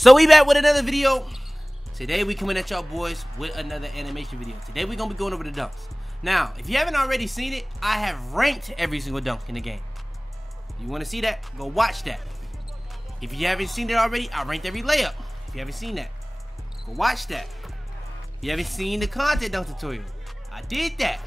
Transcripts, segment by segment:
So we back with another video. Today we coming at y'all boys with another animation video. Today we gonna be going over the dunks. Now, if you haven't already seen it, I have ranked every single dunk in the game. You wanna see that? Go watch that. If you haven't seen it already, I ranked every layup. If you haven't seen that, go watch that. If you haven't seen the contact dunk tutorial, I did that.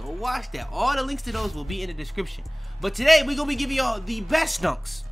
Go watch that. All the links to those will be in the description. But today we're gonna be giving y'all the best dunks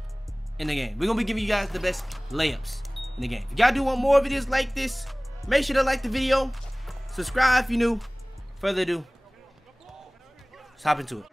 in the game. We're gonna be giving you guys the best layups in the game. If y'all do want more videos like this, make sure to like the video, subscribe if you're new. Further ado, let's hop into it.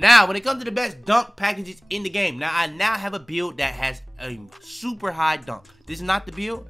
Now, when it comes to the best dunk packages in the game, now I now have a build that has a super high dunk. This is not the build,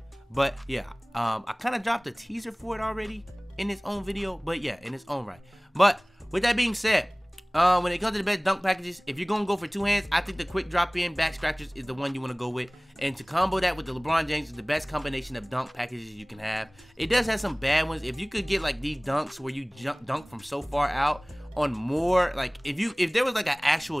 but yeah, um, I kind of dropped a teaser for it already in its own video, but yeah, in its own right. But with that being said, uh, when it comes to the best dunk packages, if you're going to go for two hands, I think the quick drop in back scratchers is the one you want to go with. And to combo that with the LeBron James is the best combination of dunk packages you can have. It does have some bad ones. If you could get like these dunks where you jump, dunk from so far out on more, like if you if there was like an actual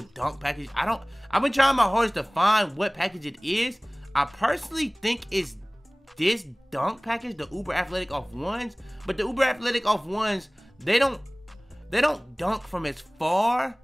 dunk package, I don't, I've been trying my hardest to find what package it is. I personally think it's this dunk package, the Uber Athletic off ones. But the Uber Athletic off ones, they don't they don't dunk from as far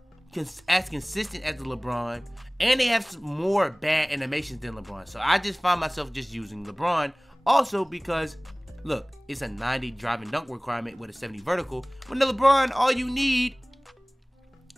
as consistent as the LeBron, and they have more bad animations than LeBron. So I just find myself just using LeBron. Also because, look, it's a 90 driving dunk requirement with a 70 vertical. When the LeBron, all you need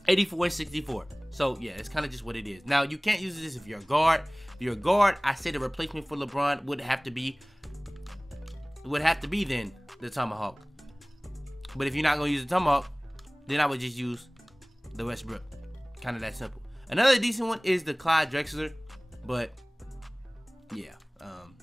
84 and 64. So yeah, it's kind of just what it is. Now you can't use this if you're a guard. If you're a guard, I say the replacement for LeBron would have to be would have to be then the Tomahawk. But if you're not gonna use the Tomahawk, then I would just use the Westbrook. Kind of that simple. Another decent one is the Clyde Drexler, but yeah. Um,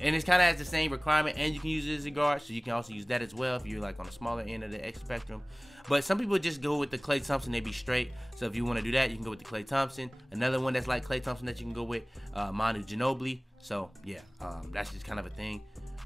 and it's kind of has the same requirement, and you can use it as a guard, so you can also use that as well if you're like on the smaller end of the X spectrum. But some people just go with the Klay Thompson, they be straight. So if you want to do that, you can go with the Klay Thompson. Another one that's like Klay Thompson that you can go with, uh, Manu Ginobili. So yeah, um, that's just kind of a thing.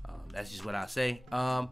Um, that's just what I say. Um,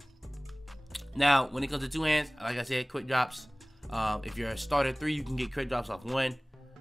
now, when it comes to two hands, like I said, quick drops, um, if you're a starter three, you can get crit drops off one.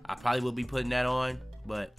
I probably will be putting that on, but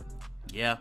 yeah.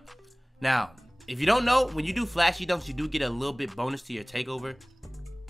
Now, if you don't know, when you do flashy dunks, you do get a little bit bonus to your takeover.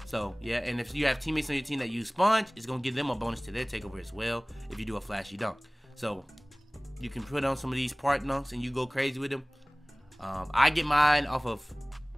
So yeah, and if you have teammates on your team that use sponge, it's gonna give them a bonus to their takeover as well if you do a flashy dunk. So you can put on some of these part dunks and you go crazy with them. Um, I get mine off of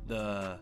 the,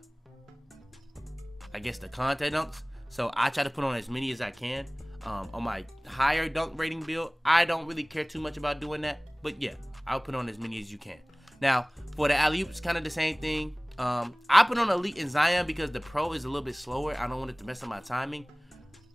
I guess the contact dunks. So I try to put on as many as I can um, on my higher dunk rating build. I don't really care too much about doing that, but yeah, I'll put on as many as you can. Now, for the alley it's kind of the same thing. Um, I put on Elite and Zion because the Pro is a little bit slower. I don't want it to mess up my timing.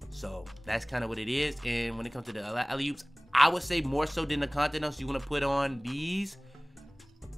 So that's kind of what it is. And when it comes to the alley-oops, I would say more so than the content so you want to put on these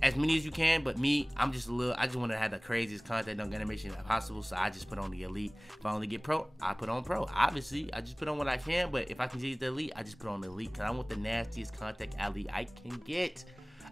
as many as you can. But me, I'm just a little, I just want to have the craziest contact dunk animation possible. So I just put on the elite. If I only get pro, I put on pro. Obviously, I just put on what I can. But if I can get the elite, I just put on the elite. Because I want the nastiest contact alley I can get.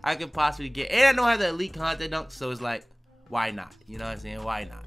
I can possibly get. And I know have the elite contact dunk. So it's like, why not? You know what I'm saying? Why not?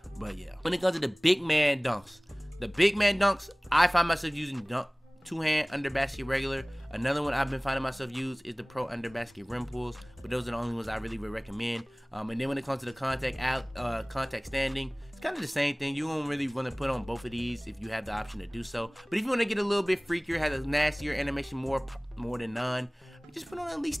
But yeah. When it comes to the big man dunks, the big man dunks, I find myself using dunk two hand under basket regular. Another one I've been finding myself use is the pro under basket rim pulls, but those are the only ones I really would recommend. Um, and then when it comes to the contact out, uh, contact standing, it's kind of the same thing. You don't really want to put on both of these if you have the option to do so. But if you want to get a little bit freakier, have a nastier animation more more than none, just put on at least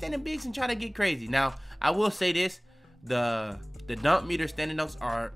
standing bigs and try to get crazy. Now I will say this: the the dunk meter standing dunks are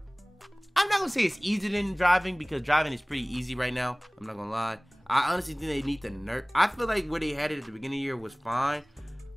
I'm not gonna say it's easier than driving because driving is pretty easy right now. I'm not gonna lie. I honestly think they need to nerf. I feel like where they had it at the beginning of the year was fine,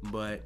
but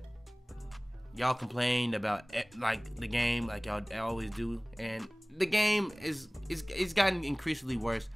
y'all complained about like the game, like y'all always do, and the game is is it's gotten increasingly worse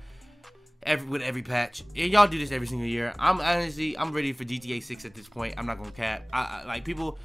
every with every patch. And y'all do this every single year. I'm honestly I'm ready for GTA 6 at this point. I'm not gonna cap. I, I like people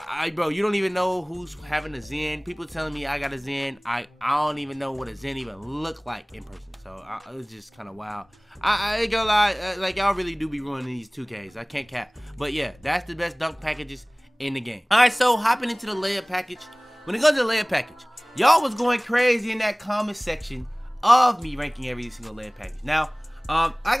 I, bro, you don't even know who's having a Zen. People telling me I got a Zen. I, I don't even know what a Zen even look like in person. So I, it was just kind of wild. I, I ain't gonna lie, uh, like y'all really do be ruining these 2Ks. I can't cap. But yeah, that's the best dunk packages in the game. All right, so hopping into the layup package. When it comes to the layup package, y'all was going crazy in that comment section of me ranking every single layup package. Now, um, like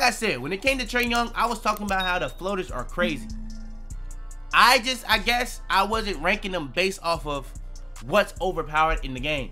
I said, when it came to Trae Young, I was talking about how the floaters are crazy. I just, I guess, I wasn't ranking them based off of what's overpowered in the game.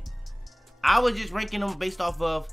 I was just ranking them based off of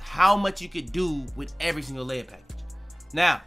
how much you could do with every single layup package. Now,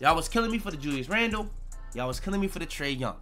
y'all was killing me for the Julius Randle. Y'all was killing me for the Trae Young.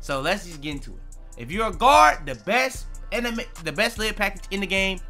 So let's just get into it. If you're a guard, the best enemy, the best layup package in the game,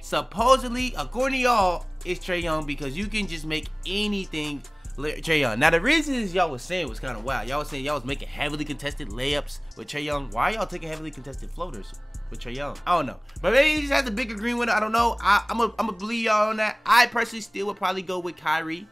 supposedly, according to y'all, is Trae Young because you can just make anything Trae Young. Now the reason is y'all was saying was kind of wild. Y'all was saying y'all was making heavily contested layups with Trae Young. Why y'all taking heavily contested floaters with Trae Young? I don't know. But maybe he just has a bigger green window. I don't know. I, am I'm gonna believe y'all on that. I personally still would probably go with Kyrie.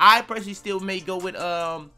I personally still may go with um,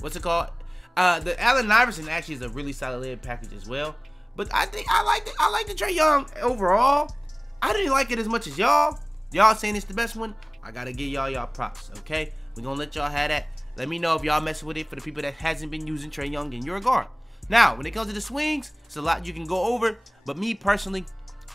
what's it called? Uh, the Allen Iverson actually is a really solid layup package as well. But I think I like the I like the Trae Young overall. I didn't like it as much as y'all. Y'all saying it's the best one. I gotta give y'all y'all props, okay? We gonna let y'all have that. Let me know if y'all messing with it for the people that hasn't been using Trae Young and you're a guard. Now, when it comes to the swings, it's a lot you can go over. But me personally,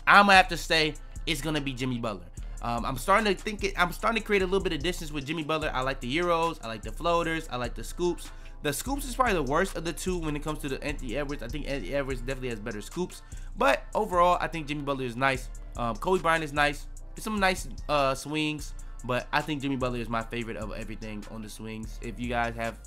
I'm gonna have to say it's gonna be Jimmy Butler. Um, I'm starting to think it, I'm starting to create a little bit of distance with Jimmy Butler. I like the Euros, I like the floaters, I like the scoops. The scoops is probably the worst of the two when it comes to the Anthony Edwards. I think Anthony Edwards definitely has better scoops. But overall, I think Jimmy Butler is nice. Um, Kobe Bryant is nice. some nice uh, swings. But I think Jimmy Butler is my favorite of everything on the swings. If you guys have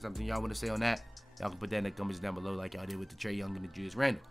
something y'all want to say on that, y'all can put that in the comments down below like y'all did with the Trae Young and the Julius Randle.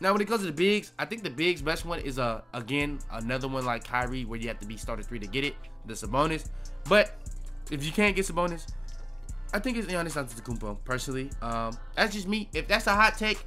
Now, when it comes to the bigs, I think the bigs best one is uh again another one like Kyrie where you have to be starter three to get it, the Sabonis. But if you can't get Sabonis, I think it's Giannis Antetokounmpo personally. Um, that's just me. If that's a hot take,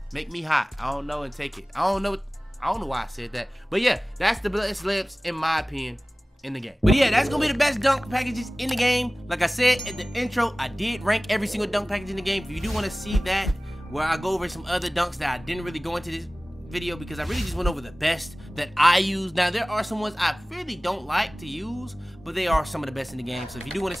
make me hot. I don't know and take it. I don't know. I don't know why I said that. But yeah, that's the best layups in my opinion in the game. But yeah, that's gonna be the best dunk packages in the game. Like I said in the intro, I did rank every single dunk package in the game. If you do want to see that, where I go over some other dunks that I didn't really go into this video because I really just went over the best that I use. Now there are some ones I really don't like to use, but they are some of the best in the game. So if you do want to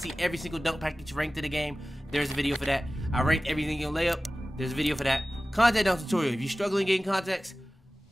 see every single dunk package ranked in the game, there's a video for that. I ranked everything in layup. There's a video for that. Contact dunk tutorial. If you're struggling getting contacts,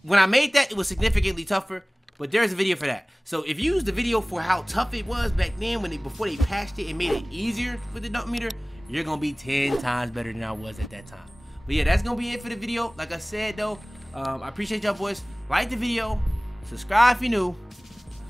when I made that, it was significantly tougher, but there's a video for that. So if you use the video for how tough it was back then when they before they patched it and made it easier for the dunk meter, you're gonna be 10 times better than I was at that time. But yeah, that's gonna be it for the video. Like I said though, um, I appreciate y'all boys. Like the video, subscribe if you're new.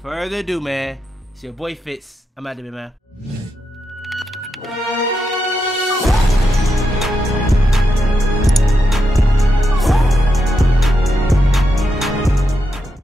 Further ado, man. It's your boy Fitz. I'm out of here, man.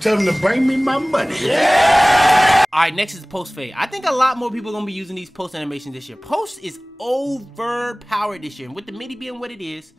Tell them to bring me my money. Yeah! All right, next is post fade. I think a lot more people are gonna be using these post animations this year. Post is overpowered this year, and with the MIDI being what it is,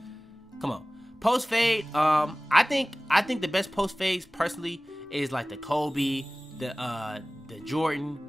come on. Post fade. Um, I think I think the best post fades personally is like the Kobe, the uh, the Jordan.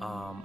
Um,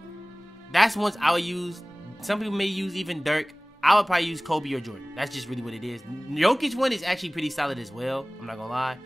that's ones I would use. Some people may use even Dirk. I would probably use Kobe or Jordan. That's just really what it is. Jokic one is actually pretty solid as well. I'm not gonna lie.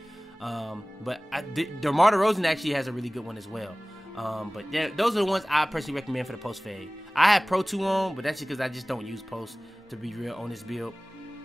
Um, but I, De- DeMar DeRozan actually has a really good one as well. Um, but yeah, those are the ones I personally recommend for the post fade. I have Pro 2 on, but that's just because I just don't use post to be real on this build.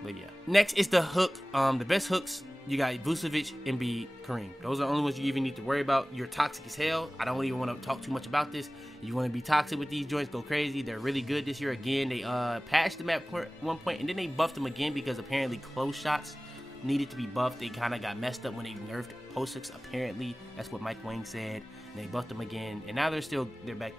But yeah. Next is the hook. Um, the best hooks you got Vucevic, Embiid, Kareem. Those are the only ones you even need to worry about. You're toxic as hell. I don't even want to talk too much about this. You want to be toxic with these joints, go crazy. They're really good this year. Again, they uh patched them at one point, and then they buffed them again because apparently close shots needed to be buffed. They kind of got messed up when they nerfed Post Apparently, that's what Mike Wang said. And they buffed them again, and now they're still they're back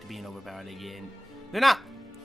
to being overpowered again. They're not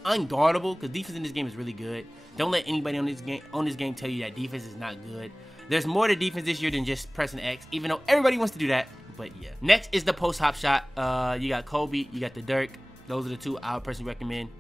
unguardable because defense in this game is really good. Don't let anybody on this game on this game tell you that defense is not good. There's more to defense this year than just pressing X, even though everybody wants to do that. But yeah. Next is the post hop shot. Uh, you got Kobe, you got the Dirk. Those are the two I would personally recommend.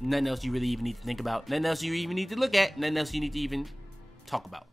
Nothing else you really even need to think about. Nothing else you even need to look at. Nothing else you need to even talk about.